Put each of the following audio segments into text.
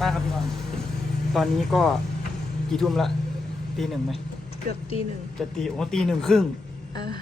มากครับพี่น้องตอนนี้ก็กี่ทุ่มละตีหนึ่งไหมเกือบตีหนึ่งจะตีโอ้ตีหนึ่งครึ่งเออ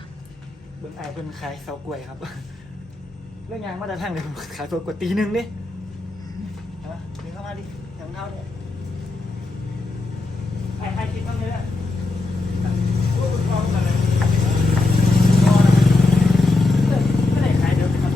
เบิ่งไอ้ายเพิ่นขายเสากล้วยครับ เรื่องยางมาแต่ทางเลยผมขายสดกว่าตีหนึ่งดิฮะดึงเข้ามาดิแถวเข้าเนี่ยไอ้ใครคิดบ้างเลยอะโอ้ยพร้อมกันเลยพอแล้วไม่ได้ขายเดี๋ยวนะครับ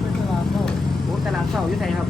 เป็นตลาดเศร้าโอ้ตลาดเศร้าอยู่ไหนครับ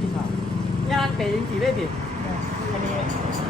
ที่ข่าว ย่างเตะจริงๆได้ดิอันนี้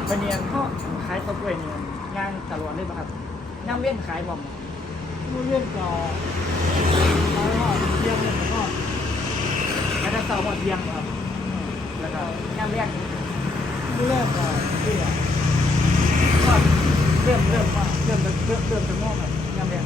วันนี้เขาขายเสากล้วยนี่ย่างตลอดเลยป่ะครับย่างเว้นขายบ่มผู้เล่นก็หมายว่าเรียนเนี่ยก็แล้วก็เสาร์หมดเที่ยงครับแล้วก็ย่างเรียกผู้เล่นก็ที่อะก็เริ่มเริ่มว่าเริ่มเริ่มเริ่มเริ่มจะง่วงครับย่างเรียก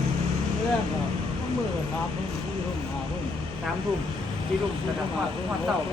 ผู้เล่นก็ต้องมือครับเพิ่งที่รุ่นหาเพิ่งสามทุ่มสี่ทุ่มแล้วก็หอดหอดเสาร์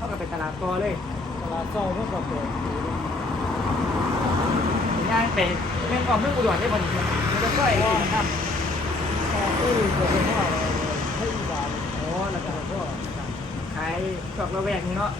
เท่ากับไปตลาดกอเลยตลาดเศร้าเพิ่งก็เปิดย่างไปเม่นออมเรื่องอุดรได้พอดีมันจะช่วยกินครับก็เอ้ยก็เป็นว่าให้บาทโอ้แล้วก็พวกขายจอกระแวกนี้เนาะ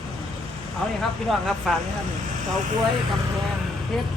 เอาเนี่ยครับพี่น้องครับฝากนี่ครับนี่เสากล้วยกำแพงเพชร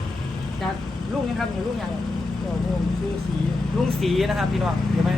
จากลูกนี่ครับนี่ลูกอย่างก็พวกซื้อสีลุงสีนะครับพี่น้องเดี๋ยวไหม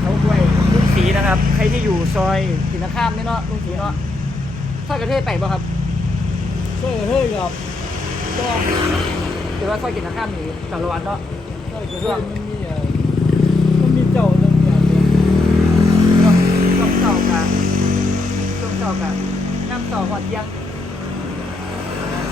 เขาด้วยลุงสีนะครับ ใครที่อยู่ซอยกินข้ามนี่เนาะลุงสีเนาะ ซอยกระเทยไปบ่ครับเฮ้ยเฮ้ยกับก็หรือว่าซอยกินข้ามนี่ตลอดเนาะเฮ้ยก็มันมีอะมันมีเจ้าหนึ่งอย่างเดียวช่วงช่วงเช้ากับช่วงเช้ากับย่ำเช้าหอดเที่ยัง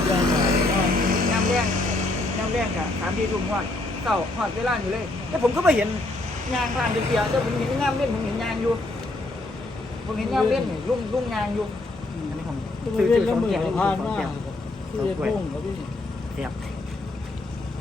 อย่างไรก็ย่ำแรงย่ำแรงกับสามทีทุ่มหอดเช้าหอดเวลาอยู่เลยแต่ผมก็ไม่เห็นยางผ่านเดียวๆแต่ผมเห็นย่ำเล่นผมเห็นยางอยู่ผมเห็นย่ำเล่นนี่ลุงลุงยางอยู่ อันนี้ผมต้องซื้อเล่ซื้นอสแล้อวงมือแก้วนี่ผ่านสองมาแก้วที่เอ็ดพุ่งครับพี่เสียบ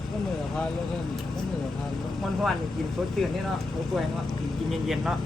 ก็เหมือผ่านแล้วกันก็มือผ่านแล้วมันร้อนๆกินสดตื่นนี่เนาะเสากล้วยเนาะกินเย็นๆเนาะ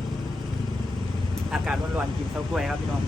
อากาศร้อนๆกินเสากล้วยครับพี่น้อง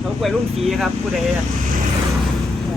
เสากล้วยลุงสีครับผู้ใด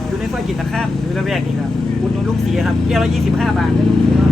อยู่ในซอยกินตะข้ามหรือระแวกนี่ครับอุดหนุนลุงสีครับแก้วละยี่สิบห้าบาทนะลุงสีเนาะ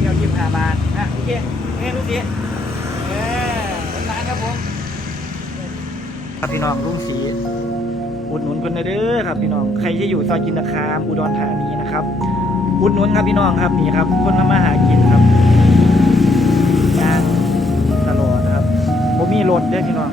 แก้วยี่สิบห้าบาทอะโอเคเฮ้ยลุงสีเออเป็นร้านครับผม ครับพี่น้องลุงสีอุดหนุนคนเด้อครับพี่น้องใครที่อยู่ซอยกินตะคามอุดรธานีนะครับอุดหนุนครับพี่น้องครับนี่ครับ คนทำมาหากินครับย่างตลอดนะครับบ่มีรถเด้อพี่น้อง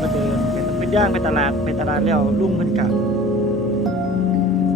มาเดินเป็นเป็นย่างไปตลาดไปตลาดแล้วลุงเพิ่นกะ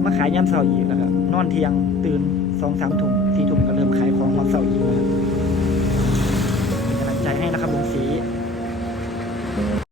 มาขายยามเช้าอีกแล้วก็นอนเที่ยงตื่นสองสามทุ่มสี่ทุ่มก็เริ่มขายของหอดเช้าอี